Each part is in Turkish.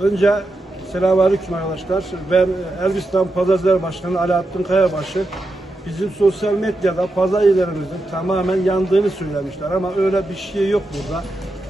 Önce selamünaleyküm arkadaşlar. Ben Elbistan Pazarcılar Başkanı Alaaddin Kayabaşı. Bizim sosyal medyada pazar tamamen yandığını söylemişler ama öyle bir şey yok burada.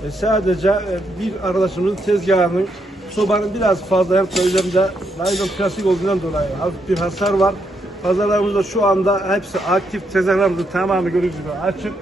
E, sadece e, bir arkadaşımızın tezgahının sobanın biraz fazla yaptığı üzerinde naylon plastik olduğundan dolayı hafif bir hasar var. Pazarlarımızda şu anda hepsi aktif tezgahlarımızın tamamı gördüğünüz gibi açık.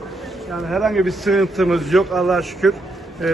Yani herhangi bir sıkıntımız yok Allah'a şükür. E,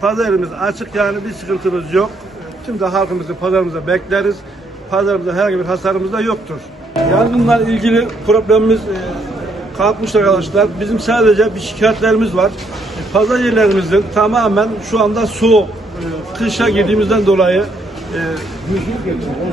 pazarımız açık yani bir sıkıntımız yok. Tüm de halkımızı pazarımıza bekleriz. Pazarımızda herhangi bir hasarımız da yoktur. Yangınla ilgili problemimiz e, kalkmış arkadaşlar. Bizim sadece bir şikayetlerimiz var. E, Pazar yerlerimizin tamamen şu anda soğuk. E, Kışa girdiğimizden dolayı e,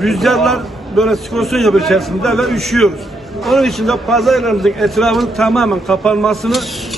rüzgarlar böyle sirkülasyon yapıyor içerisinde ve üşüyoruz. Onun için de pazar yerlerimizin etrafının tamamen kapanmasını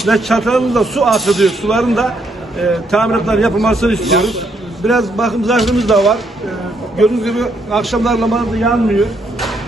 ve çatılarımızda su akıtıyor. Suların da e, tamiratların yapılmasını istiyoruz. Biraz bakım zarfımız da var. E, gördüğünüz gibi akşamlar lambalar da yanmıyor.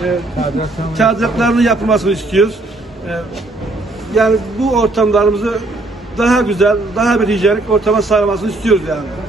E, tadilatlarının yapılmasını istiyoruz. E, yani bu ortamlarımızı daha güzel, daha bir hijyenik ortama sağlamasını istiyoruz yani.